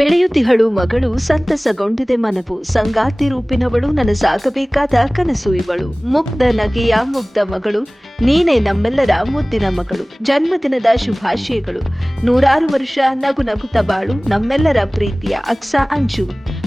ಬೆಳೆಯುತ್ತಿಹಳು ಮಗಳು ಸಂತಸಗೊಂಡಿದೆ ಮನವು. ಸಂಗಾತಿ ರೂಪಿನವಳು ನನಸಾಗಬೇಕಾದ ಕನಸು ಇವಳು. ಮುಗ್ಧ ನಗೆಯ ಮುಗ್ಧ ಮಗಳು, ನೀನೇ ನಮ್ಮೆಲ್ಲರ ಮುದ್ದಿನ ಮಗಳು. ಜನ್ಮದಿನದ ಶುಭಾಶಯಗಳು. ನೂರಾರು ವರ್ಷ ನಗು ನಗುತ್ತ ಬಾಳು, ನಮ್ಮೆಲ್ಲರ ಪ್ರೀತಿಯ ಅಕ್ಸ ಅಂಜು.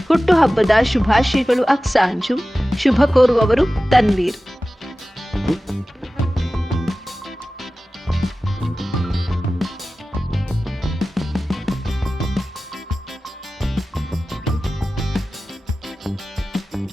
ಹುಟ್ಟುಹಬ್ಬದ ಶುಭಾಶಯಗಳು ಅಕ್ಸ ಅಂಜು. ಶುಭ ಕೋರುವವರು ತನ್ವೀರ್. ಕರ್ನಾಟಕ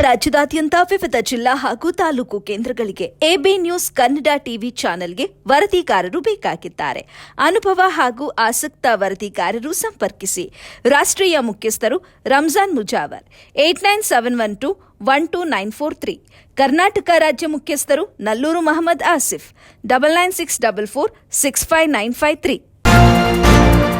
ರಾಜ್ಯದಾದ್ಯಂತ ವಿವಿಧ ಜಿಲ್ಲಾ ಹಾಗೂ ತಾಲೂಕು ಕೇಂದ್ರಗಳಿಗೆ ಎಬಿ ನ್ಯೂಸ್ ಕನ್ನಡ ಟಿವಿ ಚಾನೆಲ್ಗೆ ವರದಿಗಾರರು ಬೇಕಾಗಿದ್ದಾರೆ. ಅನುಭವ ಹಾಗೂ ಆಸಕ್ತ ವರದಿಗಾರರು ಸಂಪರ್ಕಿಸಿ. ರಾಷ್ಟ್ರೀಯ ಮುಖ್ಯಸ್ಥರು Ramzan Mujawar, eight nine seven one two one two nine four three Karnataka రాజ్య ముఖ్యస్థరు Nalluru Mohammed Asif. Double nine six double four six five nine five three